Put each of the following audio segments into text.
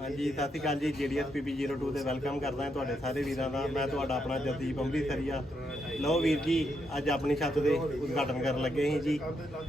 ਹਾਂਜੀ, ਸਤਿ ਸ਼੍ਰੀ ਅਕਾਲ ਜੀ, ਜੀਡੀਐਸ ਪੀਪੀ 02 ਤੇ ਵੈਲਕਮ ਕਰਦਾ ਹਾਂ ਤੁਹਾਡੇ ਸਾਰੇ ਵੀਰਾਂ ਦਾ। ਮੈਂ ਤੁਹਾਡਾ ਆਪਣਾ ਜਗਦੀਪ ਅੰਮ੍ਰਿਤਸਰੀਆ ਲਓ ਵੀਰ ਜੀ, ਅੱਜ ਆਪਣੀ ਛੱਤ ਦੇ ਉਦਘਾਟਨ ਕਰਨ ਲੱਗੇ ਸੀ ਜੀ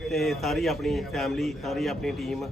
ਤੇ ਸਾਰੀ ਆਪਣੀ ਫੈਮਿਲੀ ਸਾਰੀ ਆਪਣੀ ਟੀਮ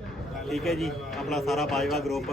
ਠੀਕ ਹੈ ਜੀ, ਆਪਣਾ ਸਾਰਾ ਬਾਜਵਾ ਗਰੁੱਪ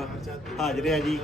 ਹਾਜ਼ਰ ਹੈ ਜੀ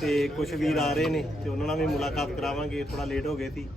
ਤੇ ਕੁਝ ਵੀਰ ਆ ਰਹੇ ਨੇ ਤੇ ਉਹਨਾਂ ਨਾਲ ਵੀ ਮੁਲਾਕਾਤ ਕਰਾਵਾਂਗੇ ਥੋੜਾ ਲੇਟ ਹੋ ਗਏ ਸੀ,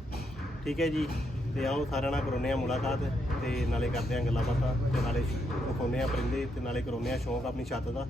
ਠੀਕ ਹੈ ਜੀ, ਤੇ ਆਓ ਸਾਰਿਆਂ ਨਾਲ ਕਰਾਉਂਦੇ ਆ ਮੁਲਾਕਾਤ। ਤੇ ਨਾਲੇ ਕਰਦੇ ਆ ਗੱਲਾਂ ਬਾਤਾਂ ਤੇ ਨਾਲੇ ਵਿਖਾਉਂਦੇ ਆ ਪਰਿੰਦੇ ਤੇ ਨਾਲੇ ਕਰਾਉਂਦੇ ਆ ਸ਼ੌਂਕ ਆਪਣੀ ਛੱਤ ਦਾ।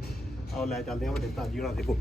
ਆਓ ਲੈ ਚੱਲਦੇ ਆ ਵੱਡੇ ਤਾਜੀ ਹੋਣਾ ਦੇਖੋ।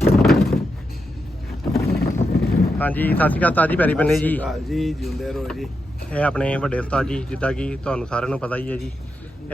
ਹਾਂਜੀ ਸਤਿ ਸ਼੍ਰੀ ਅਕਾਲ ਤਾਜੀ ਪੈਰੀ ਬੰਨੇ ਜੀ। ਜੀ ਜਿਉਂਦੇ ਰਹੋ ਜੀ। ਇਹ ਆਪਣੇ ਵੱਡੇ ਉਸਤਾਦ ਜੀ ਜਿੱਦਾਂ ਕਿ ਤੁਹਾਨੂੰ ਸਾਰਿਆਂ ਨੂੰ ਪਤਾ ਹੀ ਹੈ ਜੀ।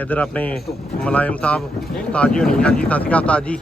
ਇੱਧਰ ਆਪਣੇ ਮਲਾਇਮ ਸਾਹਿਬ ਉਸਤਾਦ ਜੀ ਹੋਣੀ ਹਾਂਜੀ ਸਤਿ ਸ਼੍ਰੀ ਅਕਾਲ ਉਸਤਾਦ ਜੀ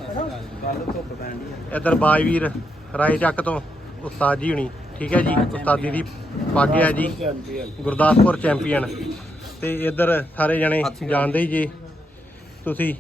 ਕੱਲ ਧੁੱਪ ਪੈਣੀ ਆ ਇੱਧਰ ਬਾਜਵੀਰ ਰਾਏ ਚੱਕ ਤੋਂ ਉਸਤਾਦ ਜੀ ਹੋਣੀ ਠੀਕ ਹੈ ਜੀ? ਉਸਤਾਦੀ ਦੀ ਪੱਗ ਹੈ ਜੀ ਗੁਰਦਾਸਪੁਰ ਚੈਂਪੀਅਨ। ਤੇ ਇੱਧਰ ਸਾਰੇ ਜਣੇ ਜਾਣਦੇ ਹੀ। ਜੀ। ਤੁਸੀਂ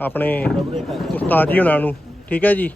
ਆਪਣੇ ਉਸਤਾਦ ਜੀ ਹੁਣਾਂ ਨੂੰ ਠੀਕ ਹੈ ਜੀ?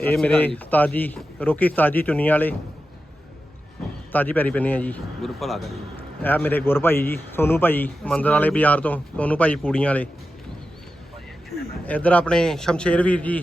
ਇਹ ਮੇਰੇ ਉਸਤਾਦ ਜੀ। ਰੋਕੀ ਉਸਤਾਦ ਜੀ ਚੁੰਨੀਆਂ ਵਾਲੇ। ਤਾਜੀ ਪੈਰੀ ਪੈਨੇ ਆ ਜੀ। ਗੁਰੂ ਭਲਾ ਕਰੀ। ਇਹ ਮੇਰੇ ਗੁਰ ਭਾਈ ਜੀ ਸੋਨੂ ਭਾਈ ਮੰਦਰ ਵਾਲੇ ਬਾਜ਼ਾਰ ਤੋਂ ਸੋਨੂ ਭਾਈ ਪੂੜੀਆਂ ਵਾਲੇ। ਇੱਧਰ ਆਪਣੇ ਸ਼ਮਸ਼ੇਰ ਵੀਰ ਜੀ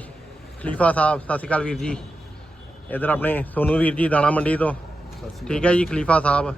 ਖਲੀਫਾ ਸਾਹਿਬ ਸਤਿ ਸ਼੍ਰੀ ਅਕਾਲ ਵੀਰ ਜੀ। ਇੱਧਰ ਆਪਣੇ ਸੋਨੂ ਵੀਰ ਜੀ ਦਾਣਾ ਮੰਡੀ ਤੋਂ ਠੀਕ ਹੈ ਜੀ। ਖਲੀਫਾ ਸਾਹਿਬ।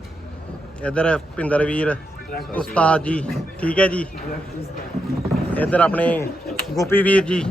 ਇੱਧਰ ਭਿੰਦਰ ਵੀਰ ਉਸਤਾਦ ਜੀ, ਠੀਕ ਹੈ ਜੀ। ਇੱਧਰ ਆਪਣੇ ਗੋਪੀ ਵੀਰ ਜੀ,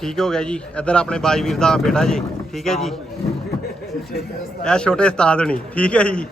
ਠੀਕ ਹੋ ਗਿਆ ਜੀ। ਇੱਧਰ ਆਪਣੇ ਬਾਈ ਵੀਰ ਦਾ ਬੇਟਾ ਜੀ, ਠੀਕ ਹੈ ਜੀ। ਇਹ ਛੋਟੇ ਉਸਤਾਦ ਹੋਣੀ ਠੀਕ ਹੈ ਜੀ।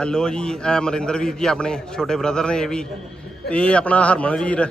ਹਲੋ ਜੀ, ਇਹ ਅਮਰਿੰਦਰ ਵੀਰ ਜੀ ਆਪਣੇ ਛੋਟੇ ਬ੍ਰਦਰ ਨੇ ਇਹ ਵੀ। ਤੇ ਇਹ ਆਪਣਾ ਹਰਮਨ ਵੀਰ,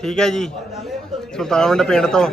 ਠੀਕ ਹੈ ਜੀ। ਸੁਲਤਾਨਵਿੰਡ ਪਿੰਡ ਤੋਂ।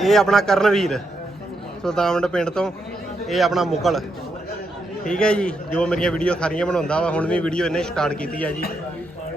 ਇਹ ਆਪਣਾ ਕਰਨਵੀਰ ਸੁਲਤਾਨਵੰਡ ਪਿੰਡ ਤੋਂ। ਇਹ ਆਪਣਾ ਮੁਕਲ ਠੀਕ ਹੈ ਜੀ, ਜੋ ਮੇਰੀਆਂ ਵੀਡੀਓ ਸਾਰੀਆਂ ਬਣਾਉਂਦਾ ਵਾ, ਹੁਣ ਵੀ ਵੀਡੀਓ ਇਹਨੇ ਸਟਾਰਟ ਕੀਤੀ ਹੈ ਜੀ।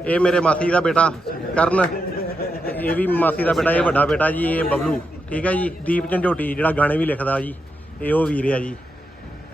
ਇਹ ਮੇਰੇ ਮਾਸੀ ਦਾ ਬੇਟਾ, ਕਰਨ। ਇਹ ਵੀ ਮਾਸੀ ਦਾ ਬੇਟਾ, ਇਹ ਵੱਡਾ ਬੇਟਾ ਜੀ, ਇਹ ਬਬਲੂ। ਠੀਕ ਹੈ ਜੀ, ਦੀਪ ਝੰਜੋਟੀ, ਜਿਹੜਾ ਗਾਣੇ ਵੀ ਲਿਖਦਾ ਜੀ, ਇਹ ਉਹ ਵੀਰ ਆ ਜੀ।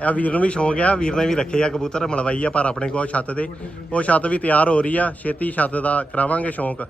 ਇਹ ਵੀਰ ਨੂੰ ਵੀ ਸ਼ੌਂਕ ਆ, ਵੀਰ ਨੇ ਵੀ ਰੱਖੇ ਆ ਕਬੂਤਰ, ਮਲਵਾਈ ਆ ਪਰ ਆਪਣੇ ਕੋਲ ਛੱਤ ਤੇ। ਉਹ ਛੱਤ ਵੀ ਤਿਆਰ ਹੋ ਰਹੀ ਆ, ਛੇਤੀ ਛੱਤ ਦਾ ਕਰਾਵਾਂਗੇ ਸ਼ੌਂਕ।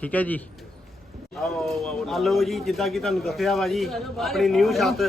ਠੀਕ ਹੈ ਜੀ। ਹਲੋ ਜੀ, ਜਿੱਦਾਂ ਕਿ ਤੁਹਾਨੂੰ ਦੱਸਿਆ ਵਾ ਜੀ, ਆਪਣੀ ਨਿਊ ਛੱਤ।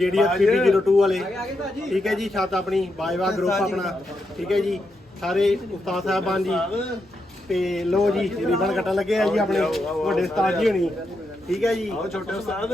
ਜਿਹੜੀ ਆ 302 ਵਾਲੇ ਠੀਕ ਹੈ ਜੀ ਛੱਤ ਆਪਣੀ ਬਾਜਵਾ ਗਰੁੱਪ ਆਪਣਾ। ਠੀਕ ਹੈ ਜੀ ਸਾਰੇ ਉਸਤਾਦ ਸਾਹਿਬਾਨ ਜੀ। ਤੇ ਲੋ ਜੀ ਰਿਬਨ ਕੱਟਣ ਲੱਗੇ ਆ ਜੀ ਆਪਣੇ ਵੱਡੇ ਉਸਤਾਦ ਜੀ ਹੋਣੀ। ਠੀਕ ਹੈ ਜੀ। ਆਓ ਛੋਟੇ ਉਸਤਾਦ।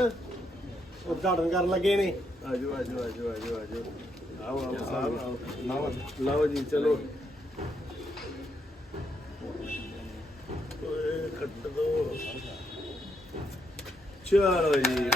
ਉਦਘਾਟਨ ਕਰਨ ਲੱਗੇ ਨੇ। ਆਜੋ ਆਜੋ ਆਜੋ ਆਜੋ ਆਜੋ। ਆਓ ਆਓ ਸਾਹਿਬ ਆਓ। ਲਓ ਜੀ ਚਲੋ। ਓਏ ਕੱਟ ਦੋ। ਚਲੋ ਜੀ ਜੀ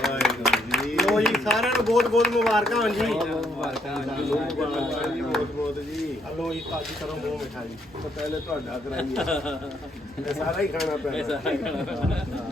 ਸਾਰਿਆਂ ਨੂੰ ਬਹੁਤ ਬਹੁਤ ਮੁਬਾਰਕਾਂ ਹੋਣ ਜੀ ਮੁਬਾਰਕਾਂ ਮੁਬਾਰਕਾਂ ਜੀ। ਬਹੁਤ ਬਹੁਤ ਜੀ ਲੋ ਜੀ। ਤਾਜੀ ਕਰੋ ਮੂੰਹ ਮਿਠਾ ਜੀ ਤਾਂ ਪਹਿਲੇ ਤੁਹਾਡਾ ਕਰਾਈਏ। ਇਹ ਸਾਰਾ ਹੀ ਖਾਣਾ ਪੈਣਾ।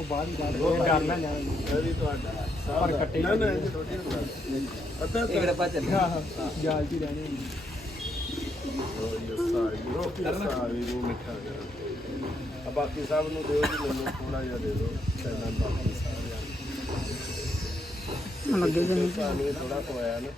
ਉਹ ਬਾਹਰ ਬਾਹਰ ਕਰਨਾ ਤੁਹਾਡਾ। ਪਰ ਕੱਟੇ ਨਾ ਨਾ ਜਾਲ ਰਹਿਣੀ ਆ ਬਾਕੀ ਸਭ ਨੂੰ ਦਿਓ ਜੀ ਮੈਨੂੰ ਥੋੜਾ ਜਿਹਾ ਦੇ ਦਿਓ। ਸੈਨਾਂ ਬਾਕੀ ਸਾਰਿਆਂ ਨੂੰ। ਲੱਗੇ ਜਣੀ ਪਾਣੀ ਥੋੜਾ ਖਵਾਇਆ ਨਾ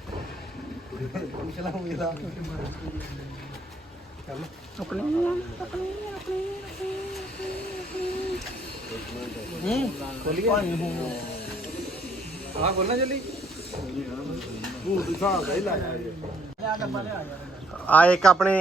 ਪਿਛਲਾ ਮੇਰਾ ਹੂੰ ਖੋਲੀ ਪਾਣੀ ਹੂੰ ਆ ਬੋਲਣਾ ਜਲਦੀ। ਮੂੰਹ ਦਿਖਾ ਗਈ ਲਾਇਆ ਜੀ। ਆ ਇੱਕ ਆਪਣੇ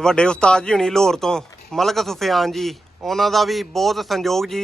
ਵੱਡੇ ਉਸਤਾਦ ਜੀ ਹੁਣੀ ਲਾਹੌਰ ਤੋਂ ਮਲਕ ਸੁਫਿਆਨ ਜੀ। ਉਹਨਾਂ ਦਾ ਵੀ ਬਹੁਤ ਸੰਯੋਗ ਜੀ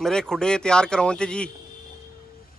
ਮੇਰੇ ਖੁੱਡੇ ਤਿਆਰ ਕਰਾਉਣ ਚ ਜੀ।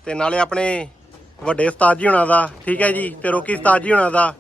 ਤੇ ਨਾਲੇ ਆਪਣੇ ਵੱਡੇ ਉਸਤਾਦ ਜੀ ਹੁਣਾਂ ਦਾ ਠੀਕ ਹੈ ਜੀ ਤੇ ਰੋਕੀ ਉਸਤਾਦ ਜੀ ਹੁਣਾਂ ਦਾ।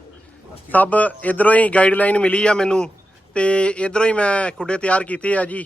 ਸਭ ਇਧਰੋਂ ਹੀ ਗਾਈਡਲਾਈਨ ਮਿਲੀ ਆ ਮੈਨੂੰ ਤੇ ਇਧਰੋਂ ਹੀ ਮੈਂ ਖੁੱਡੇ ਤਿਆਰ ਕੀਤੇ ਆ ਜੀ।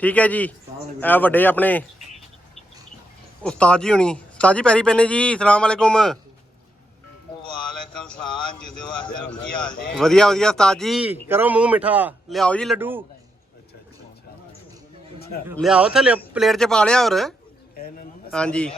ਠੀਕ ਹੈ ਜੀ ਇਹ ਵੱਡੇ ਆਪਣੇ ਉਸਤਾਦ ਜੀ ਹੁਣੀ। ਉਸਤਾਦ ਜੀ ਪੈਰੀ ਪੈਨੇ ਜੀ ਅਸਲਾਮ ਵਾਲੇਕੁਮ ਵਾਲੇਕਮ ਸਲਾਮ ਜਿਦੇ ਵਾਸਤੇ ਕੀ ਹਾਲ ਜੀ? ਵਧੀਆ ਵਧੀਆ ਉਸਤਾਦ ਜੀ ਕਰੋ ਮੂੰਹ ਮਿੱਠਾ। ਲਿਆਓ ਜੀ ਲੱਡੂ। ਲਿਆਓ ਥੱਲੇ ਪਲੇਟ 'ਚ ਪਾ ਲਿਆ ਹੋਰ। ਹਾਂਜੀ।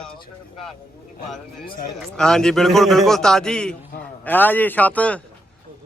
ਹਾਂਜੀ ਬਿਲਕੁਲ ਬਿਲਕੁਲ ਉਸਤਾਦ ਜੀ ਇਹ ਜੀ ਛੱਤ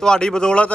ਤੁਹਾਡੀ ਬਦੌਲਤ।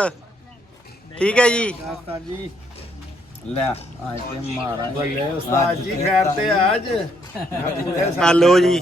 ਠੀਕ ਹੈ ਜੀ? ਲੈ ਆ ਤੇ ਮਾਰਾ ਬੱਲੇ ਉਸਤਾਦ ਜੀ ਖੈਰ ਤੇ ਅੱਜ। ਹੈਲੋ ਜੀ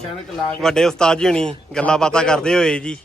ਵੱਡੇ ਉਸਤਾਦ ਜੀ ਹੁਣੀ ਗੱਲਾਂ ਬਾਤਾਂ ਕਰਦੇ ਹੋਏ ਜੀ।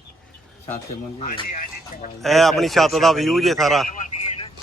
ਛੱਤ ਇਹ ਆਪਣੀ ਛੱਤ ਦਾ ਵਿਊ ਜੇ ਸਾਰਾ।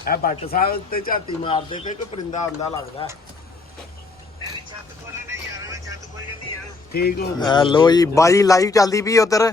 ਇਹ ਬੱਟ ਸਾਹਿਬ ਤੇ ਝਾਤੀ ਮਾਰਦੇ ਕਿ ਕੋਈ ਪਰਿੰਦਾ ਆਉਂਦਾ ਲੱਗਦਾ। ਠੀਕ ਹੋ ਗਿਆ ਹੈਲੋ ਜੀ ਬਾਈ ਲਾਈਵ ਚੱਲਦੀ ਪਈ ਉਧਰ।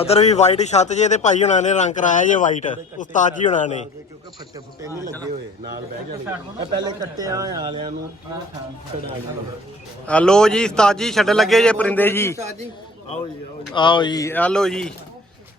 ਉਧਰ ਵੀ ਵਾਈਟ ਛੱਤ ਜੇ ਤੇ ਭਾਈ ਹੁਣਾਂ ਨੇ ਰੰਗ ਕਰਾਇਆ ਜੇ ਵਾਈਟ ਉਸਤਾਦ ਜੀ ਹੁਣਾਂ ਨੇ। ਕਿਉਂਕਿ ਫੱਟੇ ਫੁੱਟੇ ਨਹੀਂ ਲੱਗੇ ਹੋਏ ਨਾਲ ਬਹਿ ਜਾਣੇ ਪਹਿਲੇ ਕੱਟਿਆ ਹੋਇਆ ਵਾਲਿਆਂ ਨੂੰ ਛਡਾ ਜੀ ਆ ਲੋ ਜੀ ਉਸਤਾਦ ਜੀ ਛੱਡ ਲੱਗੇ ਜੇ ਪਰਿੰਦੇ ਜੀ। ਆਓ ਜੀ ਆਓ ਜੀ। ਆਓ ਜੀ ਆ ਲੋ ਜੀ।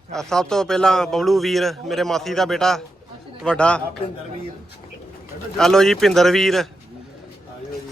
ਆ ਸਭ ਤੋਂ ਪਹਿਲਾਂ ਬਬਲੂ ਵੀਰ ਮੇਰੇ ਮਾਸੀ ਦਾ ਬੇਟਾ ਵੱਡਾ। ਭਿੰਦਰ ਵੀਰ ਆ ਲੋ ਜੀ ਭਿੰਦਰ ਵੀਰ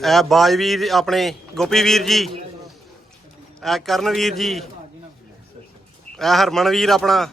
ਇਹ ਬਾਜ ਵੀਰ ਆਪਣੇ ਗੋਪੀ ਵੀਰ ਜੀ। ਇਹ ਕਰਨ ਵੀਰ ਜੀ। ਇਹ ਹਰਮਨ ਵੀਰ ਆਪਣਾ।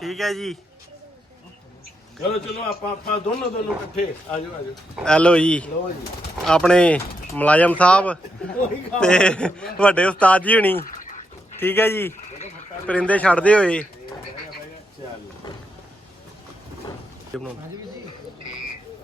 ਠੀਕ ਹੈ ਜੀ। ਚਲੋ ਚਲੋ ਆਪਾਂ ਆਪਾਂ ਦੋਨੋਂ ਦੋਨੋਂ ਇਕੱਠੇ। ਆ ਜਾਓ ਆ ਜਾਓ ਇਹ ਲੋ ਜੀ। ਜੀ ਆਪਣੇ ਮੁਲਾਜ਼ਮ ਸਾਹਿਬ ਤੇ ਵੱਡੇ ਉਸਤਾਦ ਜੀ ਹੁਣੀ। ਠੀਕ ਹੈ ਜੀ। ਪਰਿੰਦੇ ਛੱਡਦੇ ਹੋਏ।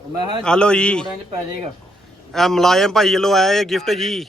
ਮੈਂ ਹਾਂ ਹਲੋ ਜੀ। ਪੈ ਜਾਏਗਾ। ਇਹ ਮੁਲਾਜ਼ਮ ਭਾਈ ਵੱਲੋਂ ਆਇਆ ਇਹ ਗਿਫਟ ਜੀ।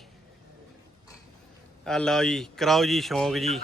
ਆ ਲਓ ਜੀ, ਕਰਾਓ ਜੀ ਸ਼ੌਂਕ ਜੀ।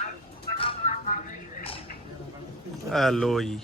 ਆ ਲਓ ਜੀ,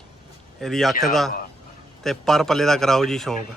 ਇਹਦੀ ਅੱਖ ਦਾ ਤੇ ਪਰ ਪੱਲੇ ਦਾ ਕਰਾਓ ਜੀ ਸ਼ੌਂਕ।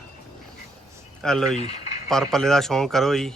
ਆ ਲਓ ਜੀ, ਪਰ ਪੱਲੇ ਦਾ ਸ਼ੌਂਕ ਕਰੋ ਜੀ।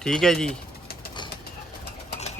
ਠੀਕ ਹੈ ਜੀ।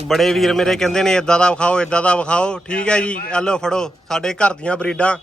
ਬੜੇ ਵੀਰ ਮੇਰੇ ਕਹਿੰਦੇ ਨੇ ਇਦਾਂ ਦਾ ਵਿਖਾਓ ਇਦਾਂ ਦਾ ਵਿਖਾਓ। ਠੀਕ ਹੈ ਜੀ, ਆ ਲਓ ਫੜੋ, ਸਾਡੇ ਘਰ ਦੀਆਂ ਬਰੀਡਾਂ।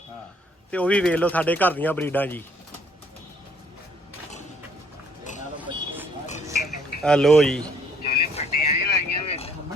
ਤੇ ਉਹ ਵੀ ਵੇਖ ਲਓ, ਸਾਡੇ ਘਰ ਦੀਆਂ ਬਰੀਡਾਂ ਜੀ। ਆ ਲਓ ਜੀ।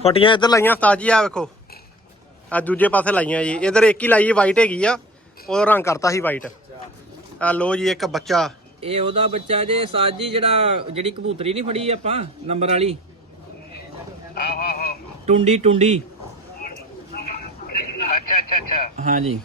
ਫੱਟੀਆਂ ਇੱਧਰ ਲਾਈਆਂ ਉਸਤਾਦ ਜੀ ਆ ਵੇਖੋ। ਆ ਦੂਜੇ ਪਾਸੇ ਲਾਈਆਂ ਜੀ। ਇਧਰ ਇੱਕ ਹੀ ਲਾਈ ਵਾਈਟ ਹੈਗੀ ਆ। ਉਹ ਰੰਗ ਕਰਤਾ ਸੀ ਵਾਈਟ ਆ ਲੋ ਜੀ ਇੱਕ ਬੱਚਾ। ਇਹ ਉਹਦਾ ਬੱਚਾ ਜੇ ਸਾਜ ਜੀ ਜਿਹੜਾ ਜਿਹੜੀ ਕਬੂਤਰੀ ਨਹੀਂ ਫੜੀ ਆਪਾਂ ਨੰਬਰ ਵਾਲੀ? ਟੁੰਡੀ ਟੁੰਡੀ। ਅੱਛਾ ਅੱਛਾ ਅੱਛਾ ਹਾਂਜੀ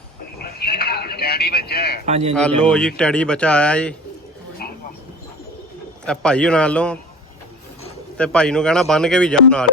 ਡੈਡੀ ਬੱਚਾ ਹੈ ਆ ਹਾਂਜੀ। ਲੋ ਜੀ ਟੈਡੀ ਬੱਚਾ ਆਇਆ ਜੀ। ਆ ਭਾਈ ਹੁਣਾਂ ਵੱਲੋਂ। ਤੇ ਭਾਈ ਨੂੰ ਕਹਿਣਾ ਬੰਨ ਕੇ ਵੀ ਜਾ ਨਾਲ।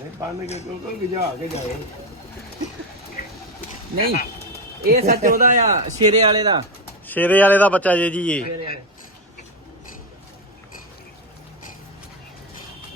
ਇਹ ਪੰਨ ਕੇ ਕਿਉਂਕਿ ਗਿਜਾ ਕੇ ਜਾਏ। ਨਹੀਂ ਇਹ ਸੱਚ ਉਹਦਾ ਆ ਸ਼ੇਰੇ ਵਾਲੇ ਦਾ। ਸ਼ੇਰੇ ਵਾਲੇ ਦਾ ਬੱਚਾ ਜੇ ਜੀ ਇਹ।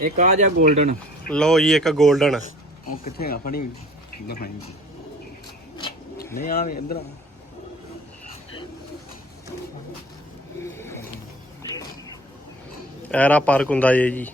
ਇੱਕ ਆ ਜਾ 골ਡਨ ਲੋ ਜੀ ਇੱਕ 골ਡਨ ਉਹ ਕਿੱਥੇ ਆ? ਫੜੀ। ਦਿਖਾਈ। ਨਹੀਂ ਆ ਵੀ ਇੱਧਰ ਆ। ਐਰਾ ਪਾਰਕ ਹੁੰਦਾ ਜੇ ਜੀ।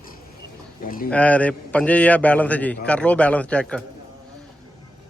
ਐਰੇ ਪੰਜੇ ਜੀ ਆ ਬੈਲੈਂਸ ਜੀ। ਕਰ ਲੋ ਬੈਲੈਂਸ ਚੈੱਕ ਆ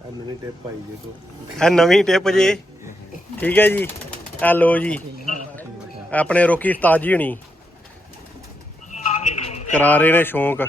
ਨਵੀਂ ਟਿਪ ਪਾਈ ਜੇ ਕੋ ਇਹ ਨਵੀਂ ਟਿਪ ਜੀ। ਠੀਕ ਹੈ ਜੀ। ਆ ਲੋ ਜੀ। ਆਪਣੇ ਰੋਕੀ ਉਸਤਾਦ ਜੀ ਹਣੀ। ਕਰਾ ਰਹੇ ਨੇ ਸ਼ੌਂਕ।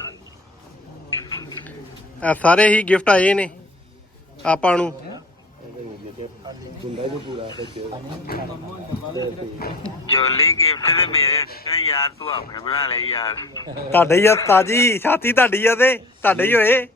ਆ ਸਾਰੇ ਹੀ ਗਿਫਟ ਆਏ ਨੇ। ਆਪਾਂ ਨੂੰ। ਜੋਲੀ ਗਿਫਟ ਤੇ ਮੇਰੇ ਨੇ ਯਾਰ ਤੂੰ ਆਪਣੇ ਬਣਾ ਲੈ ਯਾਰ। ਤੁਹਾਡੇ ਹੀ ਆ ਉਸਤਾਦ ਜੀ ਸਾਥੀ ਤੁਹਾਡੀ ਆ ਤੇ ਤੁਹਾਡੇ ਹੀ ਹੋਏ।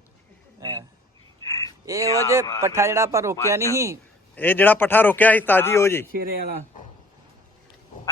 ਇਹ ਉਹ ਜੇ ਪੱਠਾ ਜਿਹੜਾ ਆਪਾਂ ਰੋਕਿਆ ਨਹੀਂ ਸੀ। ਇਹ ਜਿਹੜਾ ਪੱਠਾ ਰੋਕਿਆ ਸੀ ਉਸਤਾਦ ਜੀ ਉਹ ਜੀ। ਸ਼ੇਰੇ ਵਾਲਾ।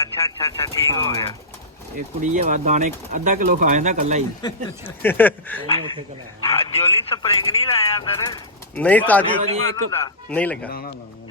ਅੱਛਾ ਅੱਛਾ ਅੱਛਾ ਠੀਕ ਹੋ ਗਿਆ। ਇਹ ਕੁੜੀ ਵਾ ਦਾਣੇ ਅੱਧਾ ਕਿਲੋ ਖਾ ਜਾਂਦਾ ਕੱਲਾ ਹੀ। ਆ ਜੋਲੀ ਸਪਰਿੰਗ ਨਹੀਂ ਲਾਇਆ ਅੰਦਰ? ਨਹੀਂ ਉਸਤਾਦ ਜੀ ਉਹਦੀ ਇੱਕ ਨਹੀਂ ਲੱਗਾ।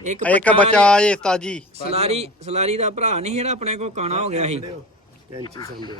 ਇੱਕ ਇੱਕ ਪੱਠਾ ਬੱਚਾ ਆ ਜੀ ਉਸਤਾਦ ਜੀ ਸਲਾਰੀ ਸਲਾਰੀ ਦਾ ਭਰਾ ਨਹੀਂ ਜਿਹੜਾ ਆਪਣੇ ਕੋਲ ਕਾਣਾ ਹੋ ਗਿਆ ਸੀ। ਕੈਂਚੀ ਸੰਦੇ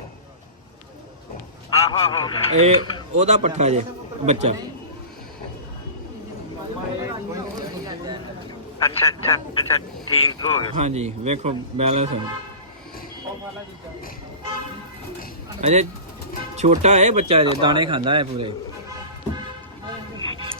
ਆਹੋ ਆਹੋ ਇਹ ਉਹਦਾ ਪੱਠਾ ਜੇ ਬੱਚਾ। ਅੱਛਾ ਅੱਛਾ ਅੱਛਾ ਠੀਕ ਹੋ ਗਿਆ। ਹਾਂਜੀ ਵੇਖੋ ਬੈਲੈਂਸ ਹੈ। ਅਜੇ ਛੋਟਾ ਹੈ ਬੱਚਾ ਜੇ ਦਾਣੇ ਖਾਂਦਾ ਹੈ ਪੂਰੇ।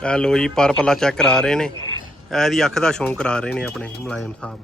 ਆ ਲੋ ਜੀ ਪਰ ਪੱਲਾ ਚੈੱਕ ਕਰਾ ਰਹੇ ਨੇ। ਇਹਦੀ ਅੱਖ ਦਾ ਸ਼ੌਂਕ ਕਰਾ ਰਹੇ ਨੇ ਆਪਣੇ ਮੁਲਾਜ਼ਮ ਸਾਹਿਬ।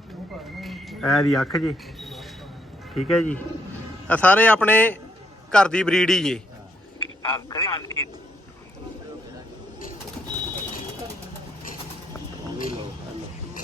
ਇਹਦੀ ਅੱਖ ਜੀ। ਠੀਕ ਹੈ ਜੀ। ਆ ਸਾਰੇ ਆਪਣੇ ਘਰ ਦੀ ਬਰੀਡ ਹੀ ਜੀ।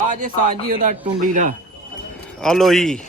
ਆ ਜੇ ਸਾਜੀ ਉਹਦਾ ਟੁੰਡੀ ਦਾ। ਆ ਲੋ ਜੀ।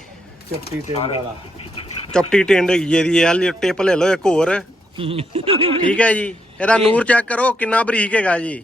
ਚੱਪਟੀ ਟੇਮ ਵਾਲਾ। ਚਪਟੀ ਟਿੰਡ ਹੈਗੀ ਜੀ ਇਹਦੀ। ਇਹ ਟਿਪ ਲੈ ਲਓ ਇੱਕ ਹੋਰ। ਠੀਕ ਹੈ ਜੀ। ਇਹਦਾ ਨੂਰ ਚੈੱਕ ਕਰੋ ਕਿੰਨਾ ਬਰੀਕ ਹੈਗਾ ਜੀ।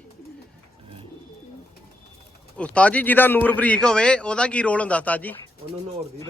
ਉਸਤਾਦ ਜੀ ਜਿਹਦਾ ਨੂਰ ਬਰੀਕ ਹੋਵੇ ਉਹਦਾ ਕੀ ਰੋਲ ਹੁੰਦਾ ਉਸਤਾਦ ਜੀ? ਉਹਨੂੰ ਲੋੜ ਦੀ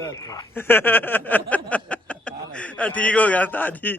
ਇਹ ਠੀਕ ਹੋ ਗਿਆ ਉਸਤਾਦ ਜੀ।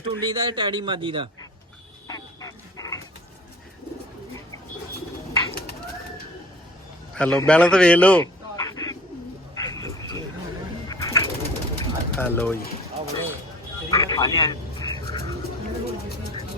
ਟੁੰਡੀ ਦਾ ਟੈਡੀ ਮਾਦੀ ਦਾ। ਹੈਲੋ ਬੈਲੈਂਸ ਵੇਖ ਲਓ। ਹੈਲੋ ਜੀ। ਹਾਂਜੀ ਹਾਂਜੀ।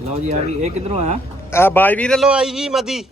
ਲਓ ਜੀ ਆ ਵੀ ਇਹ ਕਿਧਰੋਂ ਆਇਆ? ਆ ਬਾਈ ਵੀਰ ਲੋ ਆਈ ਜੀ ਮਦੀ।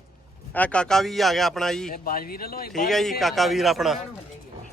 ਆ ਕਾਕਾ ਵੀ ਆ ਗਿਆ ਆਪਣਾ ਜੀ। ਇਹ ਬਾਜਵੀਰ ਠੀਕ ਹੈ ਜੀ ਕਾਕਾ ਵੀਰ ਆਪਣਾ।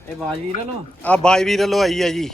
ਇਹ ਬਾਜਵੀਰ ਲੋ ਆ ਬਾਈ ਵੀਰ ਲੋ ਆਈ ਹੈ ਜੀ।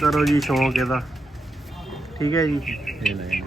ਕਰੋ ਜੀ ਸ਼ੌਂਕ ਇਹਦਾ। ਠੀਕ ਹੈ ਜੀ। ਇਹ ਲੈ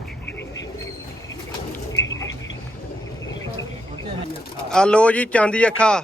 ਆ ਲੋ ਜੀ ਚਾਂਦੀ ਅੱਖਾ।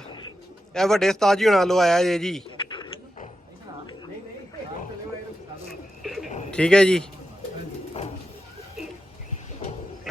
ਇਹ ਵੱਡੇ ਉਸਤਾਦ ਜੀ ਹੁਣਾਂ ਲੋ ਆਇਆ ਜੇ। ਠੀਕ ਹੈ ਜੀ।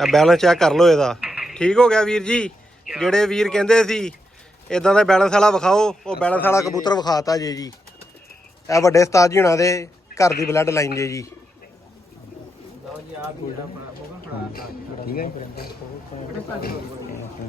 ਆ ਬੈਲੈਂਸ ਚੈੱਕ ਕਰ ਲਓ ਇਹਦਾ। ਠੀਕ ਹੋ ਗਿਆ ਵੀਰ ਜੀ। ਜਿਹੜੇ ਵੀਰ ਕਹਿੰਦੇ ਸੀ ਇਦਾਂ ਦਾ ਬੈਲੈਂਸ ਵਾਲਾ ਵਿਖਾਓ, ਉਹ ਬੈਲੈਂਸ ਵਾਲਾ ਕਬੂਤਰ ਵਿਖਾਤਾ ਜੇ ਜੀ। ਇਹ ਵੱਡੇ ਉਸਤਾਦ ਜੀ ਹੁਣਾਂ ਦੇ ਘਰ ਦੀ ਬਲੱਡ ਲਾਈਨ ਜੇ ਜੀ। ਠੀਕ ਹੈ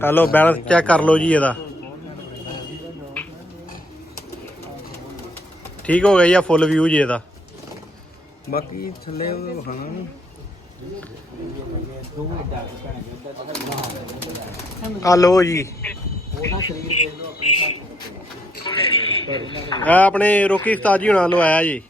ਹਲੋ ਬੈਲੈਂਸ ਚੈੱਕ ਕਰ ਲਓ ਜੀ ਇਹਦਾ। ਠੀਕ ਹੋ ਗਿਆ ਜੀ ਆ ਫੁੱਲ ਵਿਊ ਜੀ ਇਹਦਾ। ਬਾਕੀ ਥੱਲੇ ਉਹ ਵਿਖਾਣਾ ਨਹੀਂ ਆ ਲਓ ਜੀ। ਇਹ ਆਪਣੇ ਰੋਕੀ ਉਸਤਾਦ ਜੀ ਹੁਣਾਂ ਲੋ ਆਇਆ ਜੀ।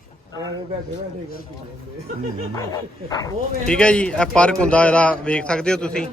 ਠੀਕ ਹੈ ਜੀ, ਇਹ ਪਾਰਕ ਹੁੰਦਾ, ਇਹਦਾ ਵੇਖ ਸਕਦੇ ਹੋ ਤੁਸੀਂ।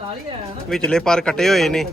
ਵਿਚਲੇ ਪਰ ਕੱਟੇ ਹੋਏ ਨੇ।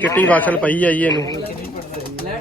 ਚਿੱਟੀ ਵਾਸ਼ਲ ਪਈ ਆ ਜੀ ਇਹਨੂੰ।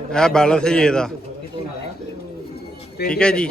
ਇਹ ਬੈਲੈਂਸ ਜੀ ਇਹਦਾ। ਠੀਕ ਹੈ ਜੀ।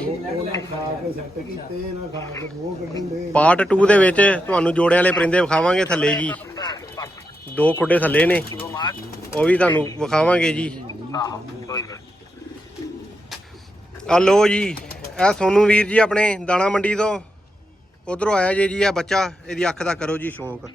ਪਾਰਟ 2 ਦੇ ਵਿੱਚ ਤੁਹਾਨੂੰ ਜੋੜਿਆਂ ਵਾਲੇ ਪਰਿੰਦੇ ਵਿਖਾਵਾਂਗੇ ਥੱਲੇ ਜੀ। ਦੋ ਖੁੱਡੇ ਥੱਲੇ ਨੇ। ਉਹ ਵੀ ਤੁਹਾਨੂੰ ਵਿਖਾਵਾਂਗੇ ਜੀ। ਆ ਲੋ ਜੀ, ਇਹ ਸੋਨੂ ਵੀਰ ਜੀ ਆਪਣੇ ਦਾਣਾ ਮੰਡੀ ਤੋਂ। ਉਧਰੋਂ ਆਇਆ ਜੇ ਜੀ ਇਹ ਬੱਚਾ, ਇਹਦੀ ਅੱਖ ਦਾ ਕਰੋ ਜੀ ਸ਼ੌਂਕ।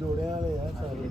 ਜੋੜਿਆਂ ਵਾਲੇ ਆ ਸਾਰੇ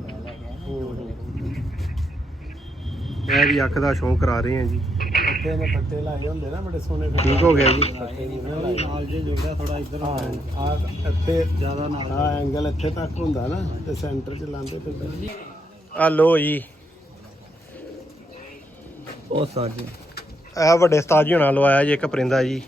ਇਹਦੀ ਅੱਖ ਦਾ ਸ਼ੌਂਕ ਕਰਾ ਰਹੇ ਆ ਜੀ। ਇੱਥੇ ਨੇ ਪੱਟੇ ਲਾਏ ਹੁੰਦੇ ਨਾ ਬੜੇ ਸੋਹਣੇ ਠੀਕ ਹੋ ਗਿਆ ਜੀ। ਨਾਲ ਜੇ ਜੋੜਿਆ ਥੋੜਾ ਇੱਧਰ ਆ ਇੱਥੇ ਜ਼ਿਆਦਾ ਨਾਲ। ਆ ਐਂਗਲ ਇੱਥੇ ਤੱਕ ਹੁੰਦਾ ਨਾ ਤੇ ਸੈਂਟਰ ਚ ਲਾਉਂਦੇ ਫਿਰ। ਆ ਲੋ ਜੀ। ਉਹ ਸਾਜ। ਇਹ ਵੱਡੇ ਉਸਤਾਦ ਜੀ ਹੋਣਾ ਲਵਾਇਆ ਜੀ ਇੱਕ ਪਰਿੰਦਾ ਜੀ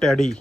ਟੈਡੀ।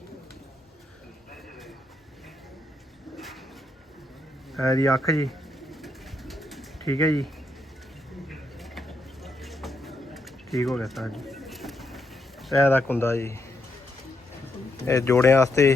ਇਹਦੀ ਅੱਖ ਜੀ। ਠੀਕ ਹੈ ਜੀ। ਠੀਕ ਹੋ ਗਿਆ ਸਰ ਜੀ। ਇਹ ਦਾ ਕੁੰਦਾ ਜੀ। ਇਹ ਜੋੜਿਆਂ ਵਾਸਤੇ।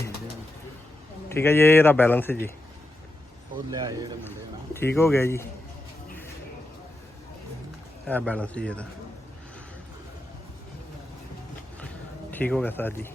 ਠੀਕ ਹੈ ਜੀ ਇਹ ਇਹਦਾ ਬੈਲੈਂਸ ਜੀ। ਉਹ ਜਿਹੜੇ ਮੁੰਡੇ ਠੀਕ ਹੋ ਗਿਆ ਜੀ। ਇਹ ਬੈਲੈਂਸ ਜੀ ਇਹਦਾ। ਠੀਕ ਹੋ ਗਿਆ ਸਰ ਜੀ।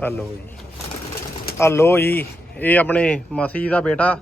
ਆ ਜੀ। ਆ ਜੀ ਇਹ ਆਪਣੇ ਮਾਸੀ ਜੀ ਦਾ ਬੇਟਾ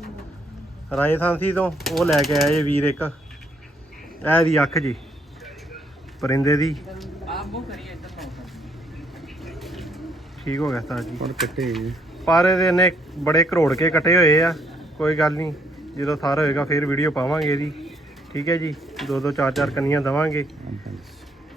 ਰਾਜਸਥਾਨ ਸੀ ਤੋਂ। ਉਹ ਲੈ ਕੇ ਆਏ ਵੀਰ ਇੱਕ। ਇਹ ਦੀ ਅੱਖ ਜੀ। ਪਰਿੰਦੇ ਦੀ? ਠੀਕ ਹੋ ਗਿਆ ਸਰ ਜੀ ਹੁਣ ਕੱਟੇ ਪਰ ਇਹਦੇ ਨੇ ਬੜੇ ਕਰੋੜ ਕੇ ਕੱਟੇ ਹੋਏ ਆ ਕੋਈ ਗੱਲ ਨਹੀਂ। ਜਦੋਂ ਸਾਰਾ ਹੋਏਗਾ ਫਿਰ ਵੀਡੀਓ ਪਾਵਾਂਗੇ ਇਹਦੀ। ਠੀਕ ਹੈ ਜੀ? ਦੋ ਦੋ ਚਾਰ ਚਾਰ ਕੰਨੀਆਂ ਦਵਾਂਗੇ।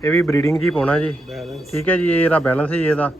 ਇਹ ਵੀ ਬਰੀਡਿੰਗ ਜੀ ਪਾਉਣਾ ਜੀ। ਠੀਕ ਹੈ ਜੀ ਇਹ ਇਹਦਾ ਬੈਲੈਂਸ ਜੀ ਇਹਦਾ।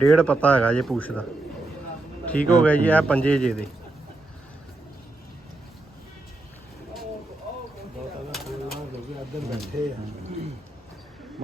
ਡੇਢ ਪੱਤਾ ਹੈਗਾ ਜੀ ਪੂਛ ਦਾ। ਠੀਕ ਹੋ ਗਿਆ ਜੀ ਇਹ ਪੰਜੇ ਜੇ ਦੇ ਇੱਧਰ ਬੈਠੇ ਆ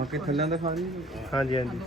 ਬਾਕੀ ਥੱਲੇ ਦਿਖਾ ਨਹੀਂ ਹਾਂਜੀ ਹਾਂਜੀ।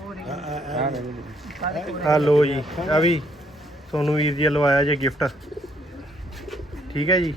ਆ ਲੋ ਜੀ। ਆ ਵੀ ਸੋਨੂ ਵੀਰ ਜੀ ਵੱਲੋਂ ਆਇਆ ਜੇ ਗਿਫਟ ਠੀਕ ਹੈ ਜੀ।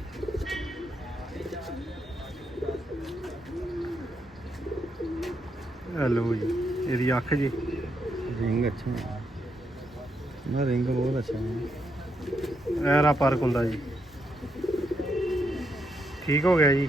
ਆ ਲੋ ਜੀ ਇਹਦੀ ਅੱਖ ਜੀ। ਰਿੰਗ ਅੱਛਾ ਹੈ। ਨਾ ਰਿੰਗ ਬਹੁਤ ਅੱਛਾ ਹੈ। ਐਰਾ ਪਾਰਕ ਹੁੰਦਾ ਜੀ। ਠੀਕ ਹੋ ਗਿਆ ਜੀ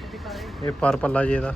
ਇਹ ਪਰ ਪੱਲਾ ਜੀ ਇਹਦਾ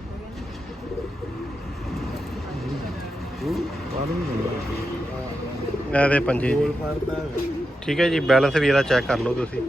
ਬਾਹਰ ਨਹੀਂ ਜਾਂਦਾ ਇਹਦੇ ਪੰਜੇ। ਗੋਲ ਜੀ ਠੀਕ ਹੈ ਜੀ ਬੈਲੈਂਸ ਵੀ ਇਹਦਾ ਚੈੱਕ ਕਰ ਲਓ ਤੁਸੀਂ।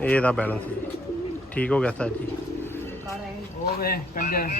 ਇਹ ਇਹਦਾ ਬੈਲੈਂਸ ਜੀ। ਠੀਕ ਹੋ ਗਿਆ ਸਰ ਜੀ।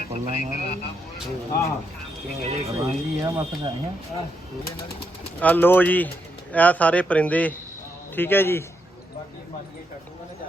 ਪੱਲਾ ਮਾਰ ਹਾਂ ਰਾਂਗੀ ਆ ਮਤ ਹੈ ਆ ਲੋ ਜੀ, ਇਹ ਸਾਰੇ ਪਰਿੰਦੇ। ਠੀਕ ਹੈ ਜੀ।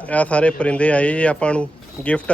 ਇਹ ਸਾਰੇ ਪਰਿੰਦੇ ਆਏ ਜੀ ਆਪਾਂ ਨੂੰ ਗਿਫਟ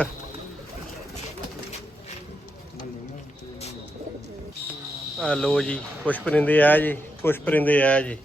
ਆ ਲੋ ਜੀ, ਕੁਛ ਪਰਿੰਦੇ ਆ ਜੀ, ਕੁਛ ਪਰਿੰਦੇ ਆ ਜੀ।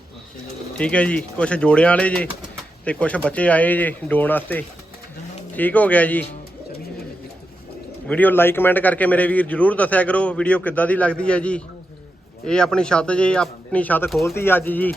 ਠੀਕ ਹੈ ਜੀ, ਕੁਛ ਜੋੜਿਆਂ ਵਾਲੇ ਜੇ ਤੇ ਕੁਛ ਬੱਚੇ ਆਏ ਜੇ ਡੋਣ ਵਾਸਤੇ। ਠੀਕ ਹੋ ਗਿਆ ਜੀ। ਵੀਡੀਓ ਲਾਈਕ ਕਮੈਂਟ ਕਰਕੇ ਮੇਰੇ ਵੀਰ ਜਰੂਰ ਦੱਸਿਆ ਕਰੋ, ਵੀਡੀਓ ਕਿੱਦਾਂ ਦੀ ਲੱਗਦੀ ਹੈ ਜੀ। ਇਹ ਆਪਣੀ ਛੱਤ ਜੇ, ਆਪਣੀ ਛੱਤ ਖੋਲਤੀ ਅੱਜ ਜੀ।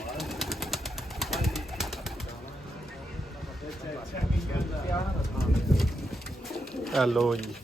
ਆ ਲੋ ਜੀ।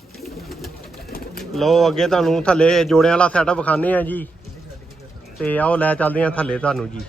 ਲੋ, ਅੱਗੇ ਤੁਹਾਨੂੰ ਥੱਲੇ ਜੋੜਿਆਂ ਵਾਲਾ ਸੈਟਅਪ ਵਿਖਾਣੇ ਆ ਜੀ। ਤੇ ਆਓ, ਲੈ ਚੱਲਦੇ ਆ ਥੱਲੇ ਤੁਹਾਨੂੰ ਜੀ।